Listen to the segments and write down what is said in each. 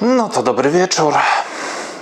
No to dobry wieczór.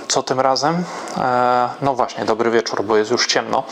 Co tym razem? E, no właśnie, dobry wieczór, bo jest już ciemno.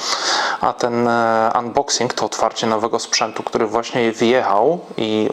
A ten e, unboxing to otwarcie nowego sprzętu, który właśnie wjechał i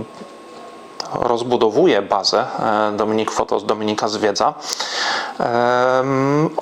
rozbudowuje bazę e, Dominik Fotos, Dominika Zwiedza.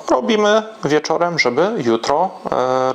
Robimy wieczorem, żeby jutro,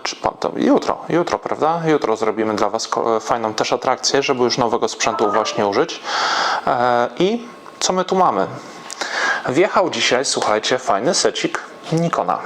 czy pan jutro, jutro, prawda? Jutro zrobimy dla Was fajną też atrakcję, żeby już nowego sprzętu właśnie użyć. I co my tu mamy? Wjechał dzisiaj, słuchajcie, fajny secik Nikona.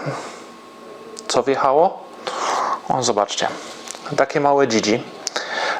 Co wjechało? O, zobaczcie. Takie małe dzidzi.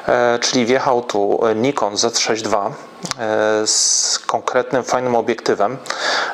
E, czyli wjechał tu Nikon Z6 II e, z konkretnym fajnym obiektywem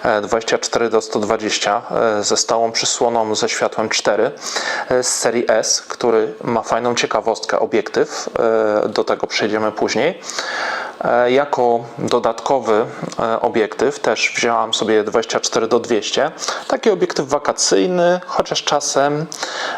e, 24 do 120 e, ze stałą przysłoną ze światłem 4 e, z serii S, który ma fajną ciekawostkę obiektyw. e, Do tego przejdziemy później. E, Jako dodatkowy e, obiektyw też wziąłem sobie 24 do 200. Taki obiektyw wakacyjny, chociaż czasem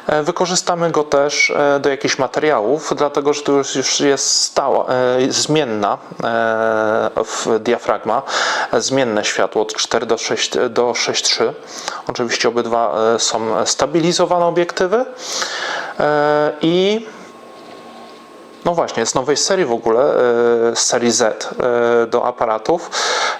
e, wykorzystamy go też do jakichś materiałów, dlatego że tu już jest stała, zmienna diafragma, zmienne światło od 4 do 6 do 6,3. Oczywiście obydwa są stabilizowane obiektywy i no właśnie, z nowej serii w ogóle, e, z serii Z e, do aparatów,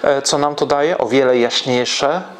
e, co nam to daje? O wiele jaśniejsze, e,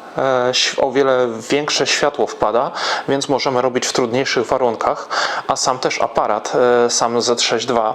o wiele większe światło wpada, więc możemy robić w trudniejszych warunkach, a sam też aparat, e, sam Z6 II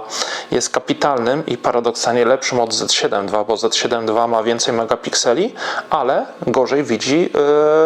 jest kapitalnym i paradoksalnie lepszym od Z7 II, bo Z7 II ma więcej megapikseli, ale gorzej widzi e,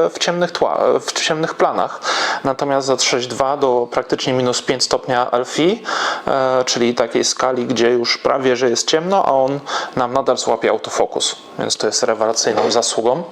w ciemnych, tła, w ciemnych planach. Natomiast Z6 II do praktycznie minus 5 stopnia LFI, e, czyli takiej skali, gdzie już prawie, że jest ciemno, a on nam nadal złapie autofokus, więc to jest rewelacyjną zasługą.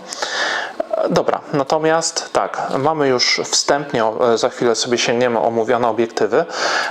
Dobra, natomiast tak, mamy już wstępnie, e, za chwilę sobie sięgniemy omówione obiektywy.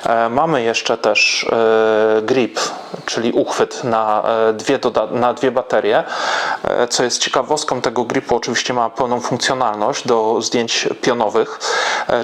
E, Mamy jeszcze też e, grip, czyli uchwyt na dwie, na dwie baterie. Co jest ciekawostką tego gripu, oczywiście ma pełną funkcjonalność do zdjęć pionowych,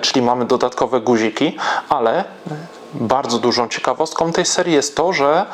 czyli mamy dodatkowe guziki, ale bardzo dużą ciekawostką tej serii jest to, że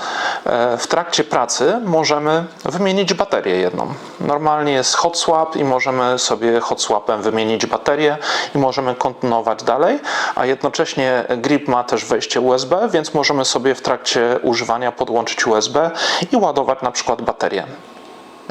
e, w trakcie pracy możemy wymienić baterię jedną. Normalnie jest hot swap i możemy sobie hot swapem wymienić baterię i możemy kontynuować dalej, a jednocześnie grip ma też wejście USB, więc możemy sobie w trakcie używania podłączyć USB i ładować na przykład baterię.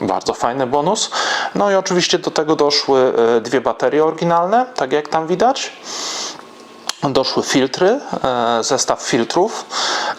Bardzo fajny bonus. No i oczywiście do tego doszły e, dwie baterie oryginalne, tak jak tam widać. Doszły filtry, e, zestaw filtrów.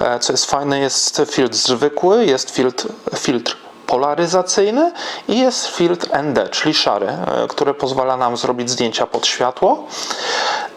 E, Co jest fajne, jest filtr zwykły, jest filtr, filtr polaryzacyjny i jest filtr ND, czyli szary, e, który pozwala nam zrobić zdjęcia pod światło.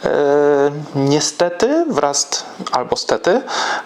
E, Niestety, wraz albo stety,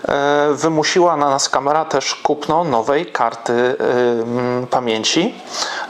e, wymusiła na nas kamera też kupno nowej karty em, pamięci,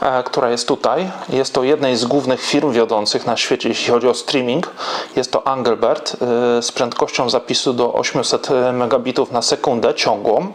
e, która jest tutaj. Jest to jednej z głównych firm wiodących na świecie, jeśli chodzi o streaming. Jest to Angelbert e, z prędkością zapisu do 800 megabitów na sekundę ciągłą,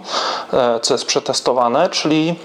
e, co jest przetestowane, czyli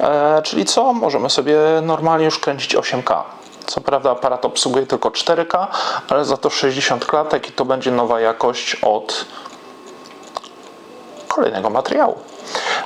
E, czyli co? Możemy sobie normalnie już kręcić 8K. Co prawda aparat obsługuje tylko 4K, ale za to 60 klatek i to będzie nowa jakość od kolejnego materiału.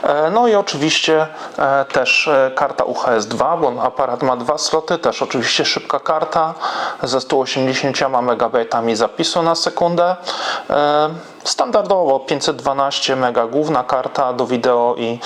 E, No i oczywiście e, też e, karta UHS-2, bo aparat ma dwa sloty, też oczywiście szybka karta ze 180 MB zapisu na sekundę. Standardowo 512 MB główna karta do wideo i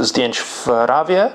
zdjęć w RAWie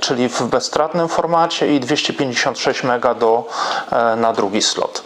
czyli w bezstratnym formacie i 256 MB do, e, na drugi slot.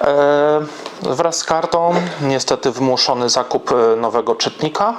E, Wraz z kartą niestety wymuszony zakup e, nowego czytnika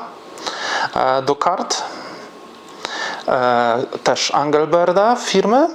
do kart. Też Angelberda firmy.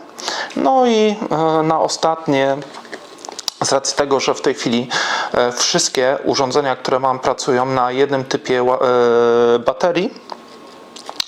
No i na ostatnie z racji tego, że w tej chwili wszystkie urządzenia, które mam, pracują na jednym typie baterii,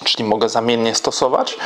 czyli mogę zamiennie stosować.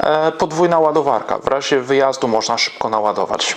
E, Podwójna ładowarka. W razie wyjazdu można szybko naładować.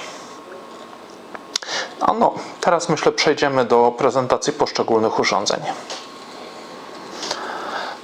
A no, teraz myślę przejdziemy do prezentacji poszczególnych urządzeń.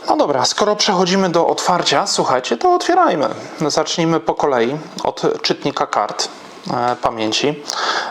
No dobra, skoro przechodzimy do otwarcia, słuchajcie, to otwierajmy. Zacznijmy po kolei od czytnika kart e, pamięci,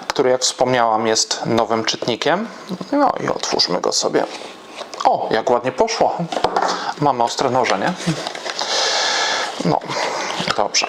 który jak wspomniałam jest nowym czytnikiem. No i otwórzmy go sobie. O, jak ładnie poszło. Mamy ostre noże, nie? No, dobrze.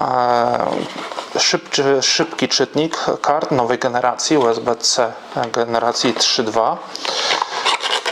e, szybczy, szybki czytnik kart nowej generacji USB-C generacji 3.2.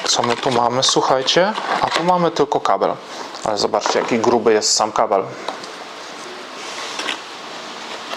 Co my tu mamy? Słuchajcie, a tu mamy tylko kabel. Ale zobaczcie, jaki gruby jest sam kabel.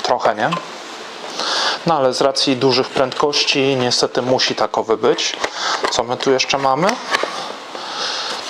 Trochę, nie? No ale z racji dużych prędkości niestety musi takowy być. Co my tu jeszcze mamy?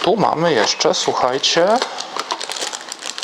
Tu mamy jeszcze, słuchajcie,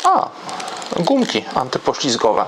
a, gumki antypoślizgowe.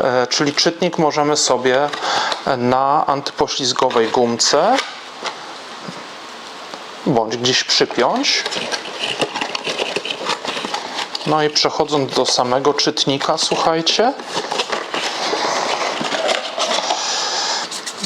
E, czyli czytnik możemy sobie na antypoślizgowej gumce bądź gdzieś przypiąć. No i przechodząc do samego czytnika, słuchajcie,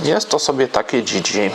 jest to sobie takie GG.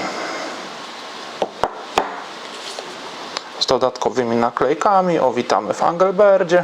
Dodatkowymi naklejkami. O, witamy w Angelberdzie.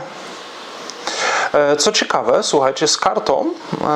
E, Co ciekawe, słuchajcie, z kartą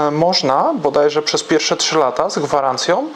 e, można bodajże przez pierwsze 3 lata z gwarancją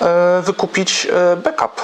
e, wykupić backup.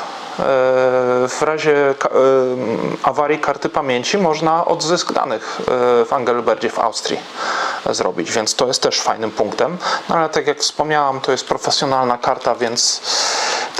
W razie awarii karty pamięci można odzysk danych w Angelberdzie w Austrii zrobić, więc to jest też fajnym punktem. No ale tak jak wspomniałam, to jest profesjonalna karta, więc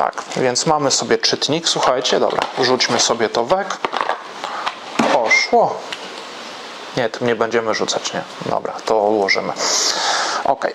tak, więc mamy sobie czytnik. Słuchajcie, dobra, rzućmy sobie to wek. Poszło. Nie, tym nie będziemy rzucać, nie. Dobra, to odłożymy. Ok,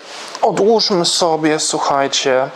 odłóżmy sobie, słuchajcie.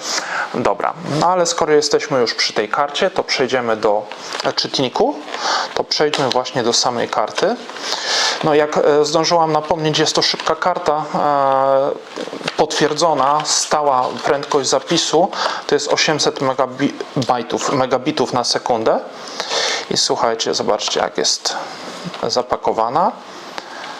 Dobra, no ale skoro jesteśmy już przy tej karcie, to przejdziemy do czytniku. To przejdźmy właśnie do samej karty. No jak e, zdążyłam napomnieć, jest to szybka karta e, potwierdzona, stała prędkość zapisu to jest 800 megabitów, megabitów na sekundę. I słuchajcie, zobaczcie jak jest zapakowana.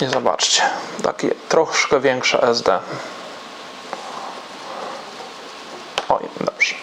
I zobaczcie, takie troszkę większe SD. Oj, dobrze.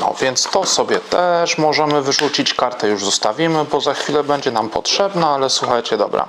No więc to sobie też możemy wyrzucić. Kartę już zostawimy, bo za chwilę będzie nam potrzebna, ale słuchajcie, dobra.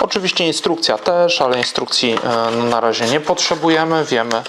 Oczywiście instrukcja też, ale instrukcji e, na razie nie potrzebujemy. Wiemy,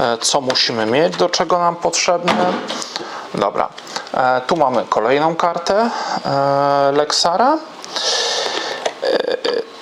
e, co musimy mieć, do czego nam potrzebne. Dobra, e, tu mamy kolejną kartę Lexara.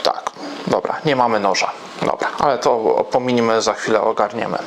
Tak, dobra, nie mamy noża. Dobra, ale to pominimy, za chwilę ogarniemy.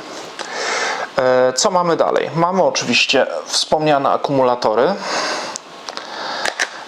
E, Co mamy dalej? Mamy oczywiście wspomniane akumulatory.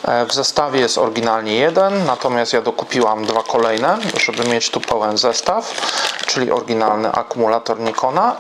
E, W zestawie jest oryginalnie jeden, natomiast ja dokupiłam dwa kolejne, żeby mieć tu pełen zestaw, czyli oryginalny akumulator Nikona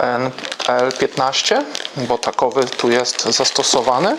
NL15, bo takowy tu jest zastosowany.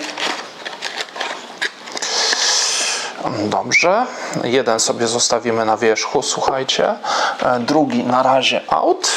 Dobrze, jeden sobie zostawimy na wierzchu, słuchajcie, E, drugi na razie out.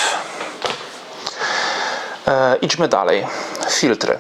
E, idźmy dalej. Filtry.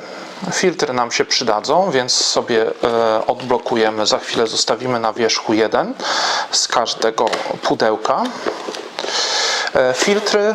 Filtry nam się przydadzą, więc sobie e, odblokujemy. Za chwilę zostawimy na wierzchu jeden z każdego pudełka. E, filtry,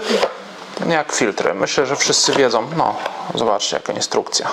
jak filtry? Myślę, że wszyscy wiedzą. No, zobaczcie, jaka instrukcja.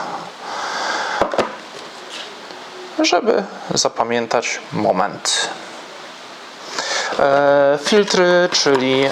Żeby zapamiętać moment. E, filtry, czyli e,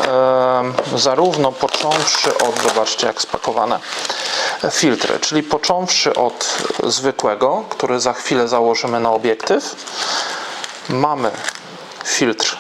zarówno począwszy od, zobaczcie jak spakowane, filtry, czyli począwszy od zwykłego, który za chwilę założymy na obiektyw, mamy filtr,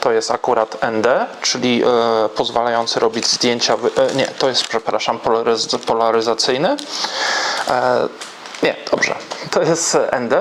to jest akurat ND, czyli e, pozwalający robić zdjęcia, nie, to jest, przepraszam, polaryz- polaryzacyjny, nie, dobrze. To jest ND,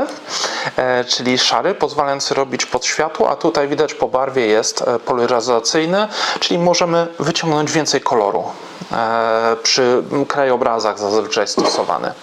e, czyli szary, pozwalający robić pod światło, a tutaj widać po barwie jest e, polaryzacyjny, czyli możemy wyciągnąć więcej koloru. E, Przy krajobrazach zazwyczaj stosowany.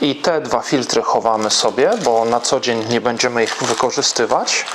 I te dwa filtry chowamy sobie, bo na co dzień nie będziemy ich wykorzystywać.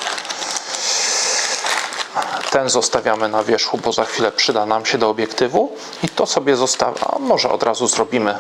Ten zostawiamy na wierzchu, bo za chwilę przyda nam się do obiektywu. I to sobie zostawiamy. A może od razu zrobimy e,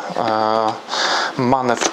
manewr,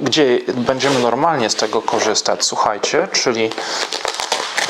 gdzie będziemy normalnie z tego korzystać. Słuchajcie, czyli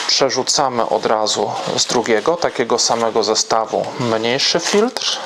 przerzucamy od razu z drugiego, takiego samego zestawu, mniejszy filtr.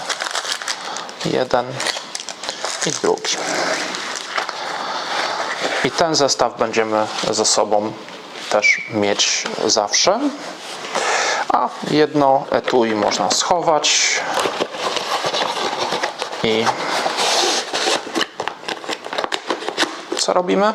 Jeden i drugi. I ten zestaw będziemy ze sobą też mieć zawsze. A jedno etui można schować i Co robimy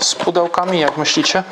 z pudełkami, jak myślicie?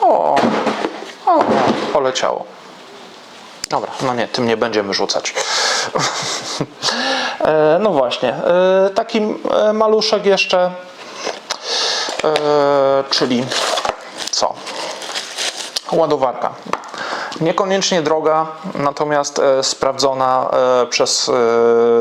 O, o, poleciało. Dobra, no nie, tym nie będziemy rzucać. E, no właśnie, e, taki e, maluszek jeszcze, czyli co? Ładowarka. Niekoniecznie droga, natomiast e, sprawdzona e, przez e,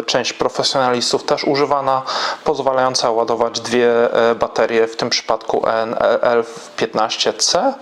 część profesjonalistów, też używana, pozwalająca ładować dwie baterie, w tym przypadku NL15C,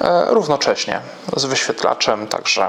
e, równocześnie z wyświetlaczem, także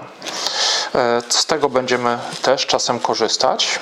z tego będziemy też czasem korzystać.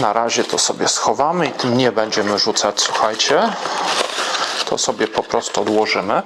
Na razie to sobie schowamy i tym nie będziemy rzucać, słuchajcie. To sobie po prostu odłożymy.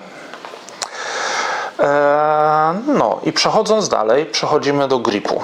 Eee, No i przechodząc dalej, przechodzimy do gripu,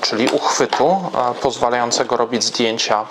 czyli uchwytu e, pozwalającego robić zdjęcia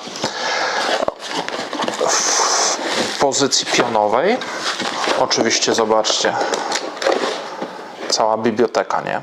w pozycji pionowej. Oczywiście zobaczcie, cała biblioteka, nie?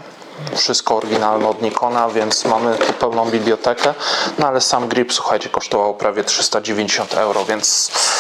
Wszystko oryginalne od Nikona, więc mamy tu pełną bibliotekę. No ale sam grip, słuchajcie, kosztował prawie 390 euro, więc e,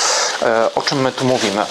o czym my tu mówimy?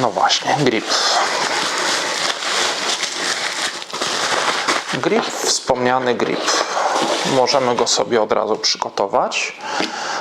No właśnie, grip. Grip, wspomniany grip. Możemy go sobie od razu przygotować.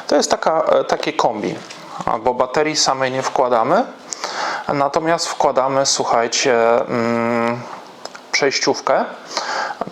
To jest taka, e, takie kombi, bo baterii samej nie wkładamy, natomiast wkładamy, słuchajcie, mm, przejściówkę,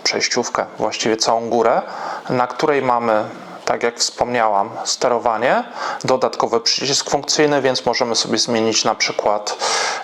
przejściówkę, właściwie całą górę, na której mamy tak jak wspomniałam, sterowanie, dodatkowy przycisk funkcyjny, więc możemy sobie zmienić na przykład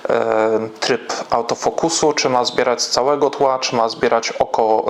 e, tryb autofokusu, czy ma zbierać z całego tła, czy ma zbierać oko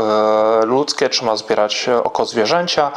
e, ludzkie, czy ma zbierać e, oko zwierzęcia.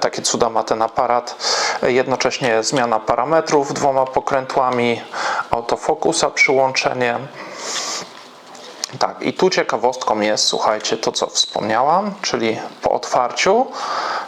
Takie cuda ma ten aparat. Jednocześnie zmiana parametrów dwoma pokrętłami, autofokusa, przyłączenie. Tak, i tu ciekawostką jest, słuchajcie, to co wspomniałam, czyli po otwarciu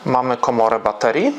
mamy komorę baterii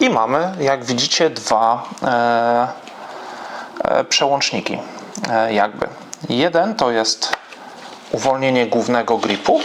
i mamy, jak widzicie, dwa e, e, przełączniki, e, jakby. Jeden to jest uwolnienie głównego gripu,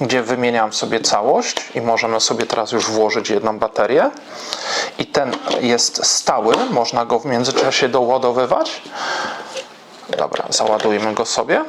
gdzie wymieniam sobie całość i możemy sobie teraz już włożyć jedną baterię. I ten jest stały, można go w międzyczasie doładowywać. Dobra, załadujmy go sobie.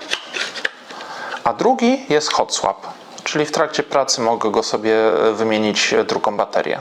A drugi jest hot swap, czyli w trakcie pracy mogę go sobie e, wymienić e, drugą baterię.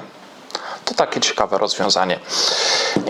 To takie ciekawe rozwiązanie.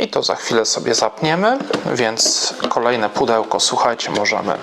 I to za chwilę sobie zapniemy, więc kolejne pudełko, słuchajcie, możemy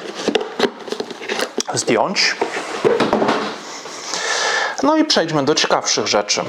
zdjąć. No i przejdźmy do ciekawszych rzeczy.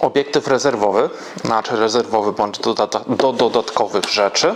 Obiektyw rezerwowy, znaczy rezerwowy bądź do, do dodatkowych rzeczy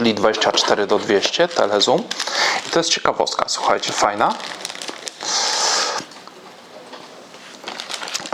czyli 24 do 200 telezoom. I to jest ciekawostka, słuchajcie, fajna.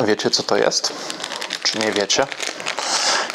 Wiecie co to jest? Czy nie wiecie?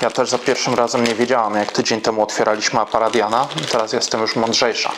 Ja też za pierwszym razem nie wiedziałam, jak tydzień temu otwieraliśmy aparat Jana. Teraz jestem już mądrzejsza.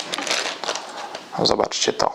Zobaczcie to.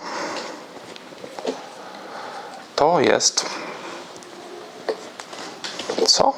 To jest co?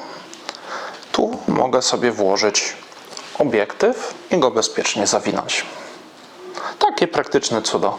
Tu mogę sobie włożyć obiektyw i go bezpiecznie zawinąć. Takie praktyczne cudo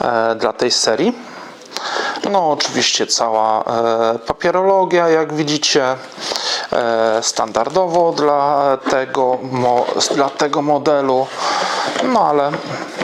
e, dla tej serii. No oczywiście cała e, papierologia, jak widzicie, e, standardowo dla tego, dla tego modelu. No ale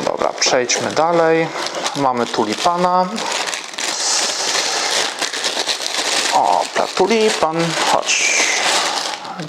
dobra, przejdźmy dalej. Mamy tulipana. O, tulipan, chodź.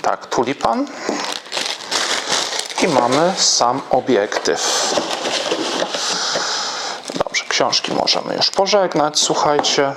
Tak, tulipan i mamy sam obiektyw. Dobrze, książki możemy już pożegnać, słuchajcie.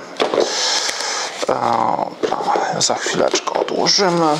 E, za chwileczkę odłożymy.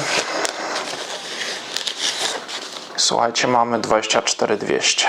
Słuchajcie, mamy 24200.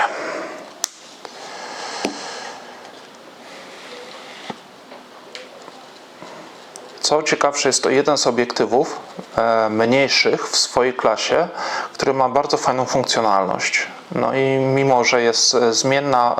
Co ciekawsze, jest to jeden z obiektywów e, mniejszych w swojej klasie, który ma bardzo fajną funkcjonalność. No i mimo, że jest e, zmienna,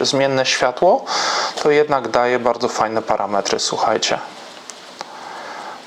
e, zmienne światło, to jednak daje bardzo fajne parametry. Słuchajcie.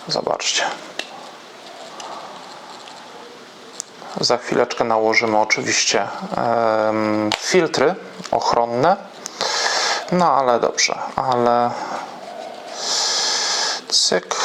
Zobaczcie. Za chwileczkę nałożymy oczywiście filtry ochronne. No ale dobrze, ale cyk.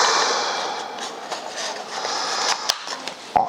O.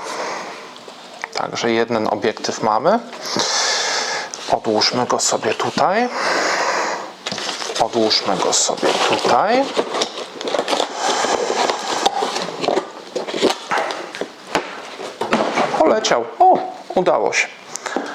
Także jeden obiektyw mamy. Odłóżmy go sobie tutaj. Odłóżmy go sobie tutaj. Poleciał. O, udało się.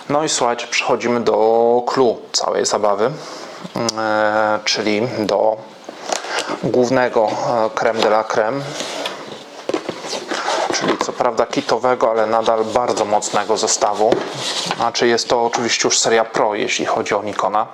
No i słuchajcie, przechodzimy do clue całej zabawy, e, czyli do głównego e, creme de la creme, czyli co prawda kitowego, ale nadal bardzo mocnego zestawu. Znaczy jest to oczywiście już seria Pro, jeśli chodzi o Nikona,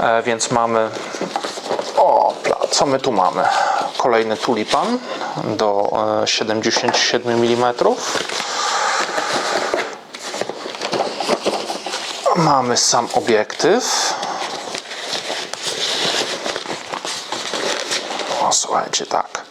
e, więc mamy o, co my tu mamy? Kolejny tulipan do e, 77 mm. Mamy sam obiektyw. Słuchajcie, tak.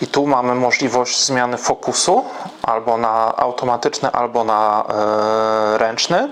I tu mamy możliwość zmiany fokusu albo na automatyczny, albo na e, ręczny.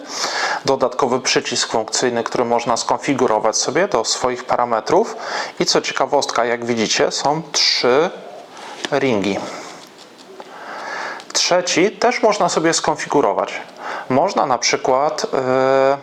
Dodatkowy przycisk funkcyjny, który można skonfigurować sobie do swoich parametrów. I co ciekawostka, jak widzicie, są trzy ringi. Trzeci też można sobie skonfigurować. Można na przykład e,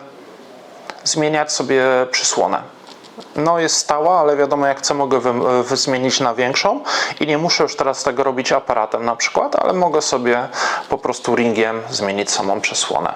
zmieniać sobie przysłonę. No jest stała, ale wiadomo jak chcę mogę wy, zmienić na większą i nie muszę już teraz tego robić aparatem na przykład, ale mogę sobie po prostu ringiem zmienić samą przysłonę.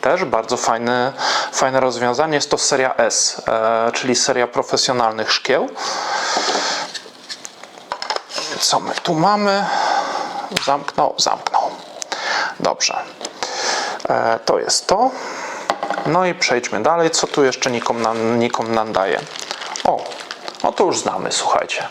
Też bardzo fajne, fajne rozwiązanie. Jest to seria S, e, czyli seria profesjonalnych szkieł. Co my tu mamy? Zamknął, zamknął. Dobrze. E, to jest to. No i przejdźmy dalej. Co tu jeszcze Nikon nam, nam daje? O, no to już znamy, słuchajcie.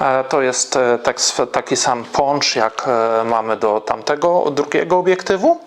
E, To jest e, tak, taki sam poncz, jak e, mamy do tamtego drugiego obiektywu.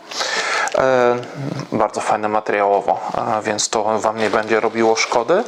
Bardzo fajne materiałowo, więc to Wam nie będzie robiło szkody.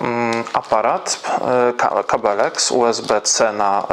Mm, Aparat, ka- kabelek z USB-C na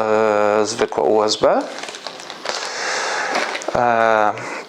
zwykłe USB.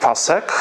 Pasek,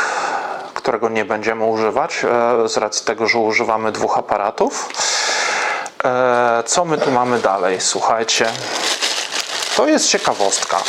którego nie będziemy używać e, z racji tego, że używamy dwóch aparatów. E, Co my tu mamy dalej? Słuchajcie, to jest ciekawostka.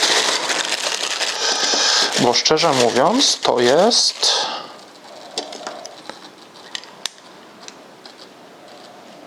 Bo szczerze mówiąc, to jest.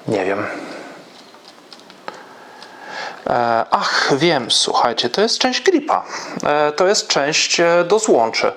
Nie wiem. E, Ach, wiem, słuchajcie, to jest część gripa. To jest część do złączy.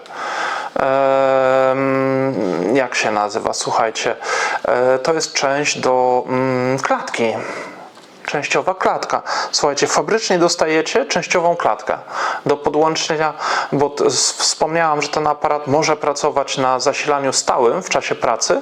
Jak się nazywa? Słuchajcie, e, to jest część do mm, klatki. Częściowa klatka. Słuchajcie, fabrycznie dostajecie częściową klatkę do podłączenia, bo wspomniałam, że ten aparat może pracować na zasilaniu stałym w czasie pracy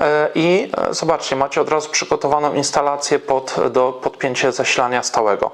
e, i e, zobaczcie, macie od razu przygotowaną instalację pod, do podpięcia zasilania stałego.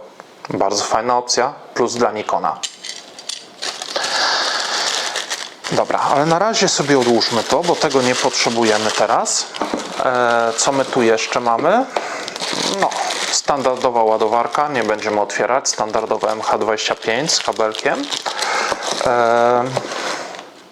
Bardzo fajna opcja, plus dla Nikona. Dobra, ale na razie sobie odłóżmy to, bo tego nie potrzebujemy teraz. E, co my tu jeszcze mamy? No, standardowa ładowarka, nie będziemy otwierać. Standardowe MH25 z kabelkiem. E,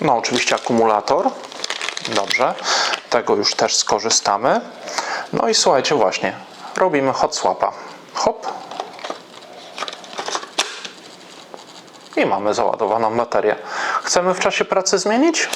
no, oczywiście akumulator. Dobrze, tego już też skorzystamy. No i słuchajcie, właśnie, robimy hot swapa. Hop. I mamy załadowaną baterię. Chcemy w czasie pracy zmienić?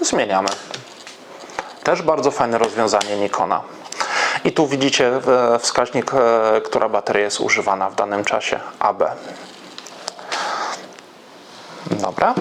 Zmieniamy. Też bardzo fajne rozwiązanie Nikona. I tu widzicie e, wskaźnik, e, która bateria jest używana w danym czasie AB. Dobra.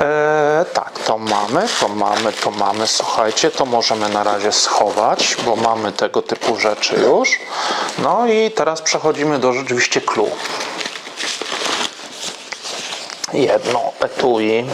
E, tak, to mamy, to mamy, to mamy. Słuchajcie, to możemy na razie schować, bo mamy tego typu rzeczy już. No i teraz przechodzimy do rzeczywiście clue. Jedno etui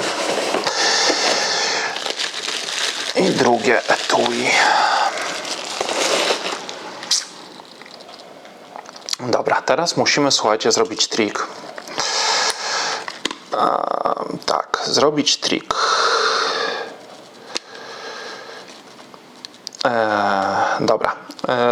i drugie etui. Dobra, teraz musimy, słuchajcie, zrobić trik. Tak, zrobić trik. Eee, dobra,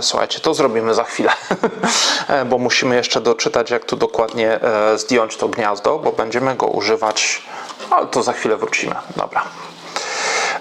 słuchajcie, to zrobimy za chwilę, E, bo musimy jeszcze doczytać, jak tu dokładnie e, zdjąć to gniazdo, bo będziemy go używać ale to za chwilę wrócimy. Dobra.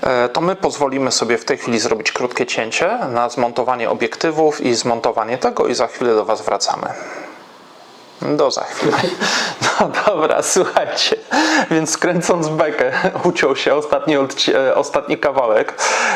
E, To my pozwolimy sobie w tej chwili zrobić krótkie cięcie na zmontowanie obiektywów i zmontowanie tego i za chwilę do Was wracamy. Do za chwilę. No dobra, słuchajcie. Więc kręcąc bekę uciął się ostatni, e, ostatni kawałek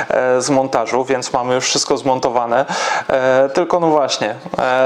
e, z montażu, więc mamy już wszystko zmontowane. E, Tylko no właśnie,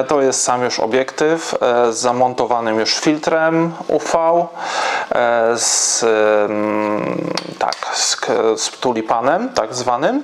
to jest sam już obiektyw z zamontowanym już filtrem UV, z, em, tak, z, z tulipanem tak zwanym.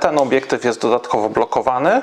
Ten obiektyw jest dodatkowo blokowany.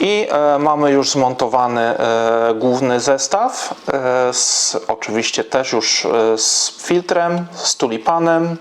I e, mamy już zmontowany e, główny zestaw, e, z, oczywiście też już z filtrem, z tulipanem.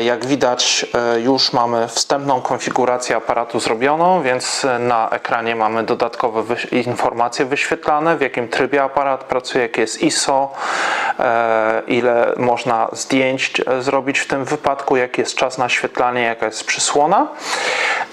Jak widać, już mamy wstępną konfigurację aparatu zrobioną, więc na ekranie mamy dodatkowe informacje wyświetlane, w jakim trybie aparat pracuje, jakie jest ISO, ile można zdjęć zrobić w tym wypadku, jaki jest czas naświetlania, jaka jest przysłona.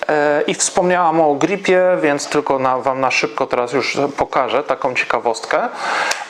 E, I wspomniałam o gripie, więc tylko na, Wam na szybko teraz już pokażę taką ciekawostkę.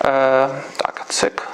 E, tak, cyk.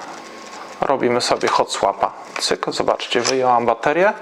Robimy sobie hot swapa. Cyk, zobaczcie, wyjęłam baterię,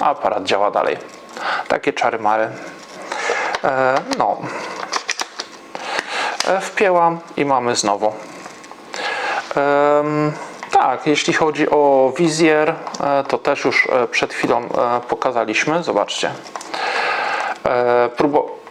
aparat działa dalej. Takie czary mary. E, no. Wpięłam i mamy znowu. Tak, jeśli chodzi o wizjer, to też już przed chwilą pokazaliśmy. Zobaczcie. E, Próbo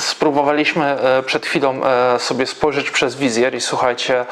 spróbowaliśmy e, przed chwilą e, sobie spojrzeć przez wizjer i słuchajcie,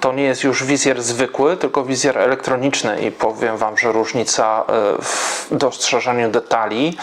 to nie jest już wizjer zwykły, tylko wizjer elektroniczny i powiem Wam, że różnica w dostrzeżeniu detali,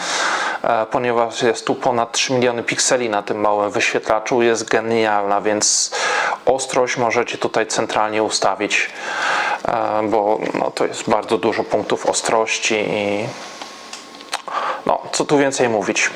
ponieważ jest tu ponad 3 miliony pikseli na tym małym wyświetlaczu, jest genialna, więc ostrość możecie tutaj centralnie ustawić, bo no, to jest bardzo dużo punktów ostrości i no, co tu więcej mówić.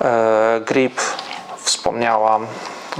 E, grip wspomniałam,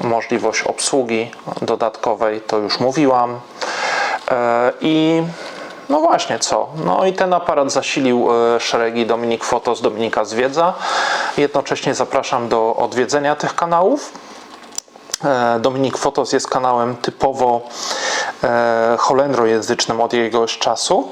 możliwość obsługi dodatkowej, to już mówiłam. E, I no właśnie co? No i ten aparat zasilił e, szeregi Dominik Fotos, Dominika Zwiedza. Jednocześnie zapraszam do odwiedzenia tych kanałów. Dominik Fotos jest kanałem typowo holendrojęzycznym od jakiegoś czasu,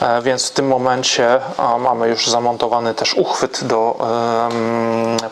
e, więc w tym momencie mamy już zamontowany też uchwyt do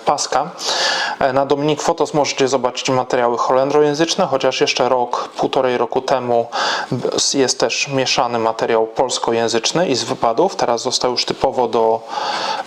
paska. E, Na Dominik Fotos możecie zobaczyć materiały holendrojęzyczne, chociaż jeszcze rok, półtorej roku temu jest też mieszany materiał polskojęzyczny i z wypadów. Teraz został już typowo do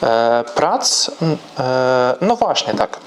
e, prac. E, no właśnie, tak.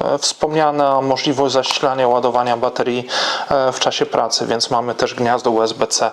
E, Wspomniana możliwość zasilania, ładowania baterii e, w czasie pracy, więc mamy też gniazdo USB-C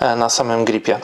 e, na samym gripie.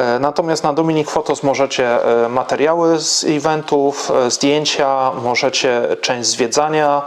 E, Natomiast na Dominik Fotos możecie e, materiały z eventów, e, zdjęcia, możecie część zwiedzania,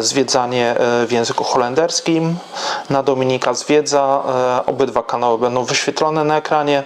zwiedzanie w języku holenderskim. Na Dominika Zwiedza obydwa kanały będą wyświetlone na ekranie.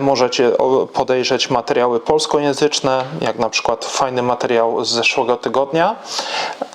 Możecie podejrzeć materiały polskojęzyczne, jak na przykład fajny materiał z zeszłego tygodnia,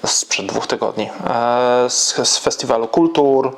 sprzed dwóch tygodni, e, z, Festiwalu Kultur,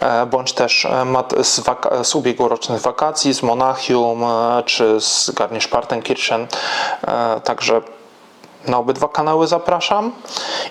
e, bądź też e, z, z ubiegłorocznych wakacji, z Monachium, czy z Garmisch-Partenkirchen. Także na obydwa kanały zapraszam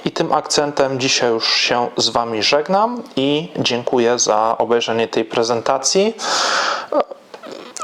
i tym akcentem dzisiaj już się z Wami żegnam i dziękuję za obejrzenie tej prezentacji.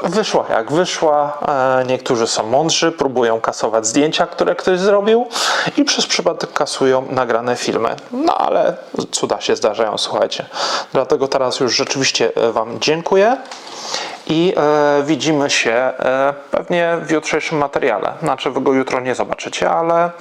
Wyszła jak wyszła. E, Niektórzy są mądrzy, próbują kasować zdjęcia, które ktoś zrobił i przez przypadek kasują nagrane filmy. No ale cuda się zdarzają, słuchajcie. Dlatego teraz już rzeczywiście e, Wam dziękuję i e, widzimy się e, pewnie w jutrzejszym materiale. Znaczy, wy go jutro nie zobaczycie, ale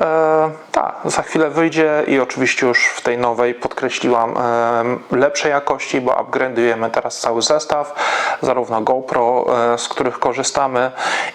e, tak, za chwilę wyjdzie i oczywiście już w tej nowej podkreśliłam e, lepszej jakości, bo upgrade'ujemy teraz cały zestaw, zarówno GoPro, e, z których korzystamy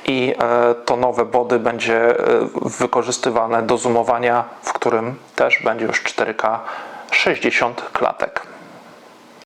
i e, to nowe body będzie e, wykorzystywane do zoomowania, w którym też będzie już 4K 60 klatek.